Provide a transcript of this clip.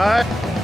Aye.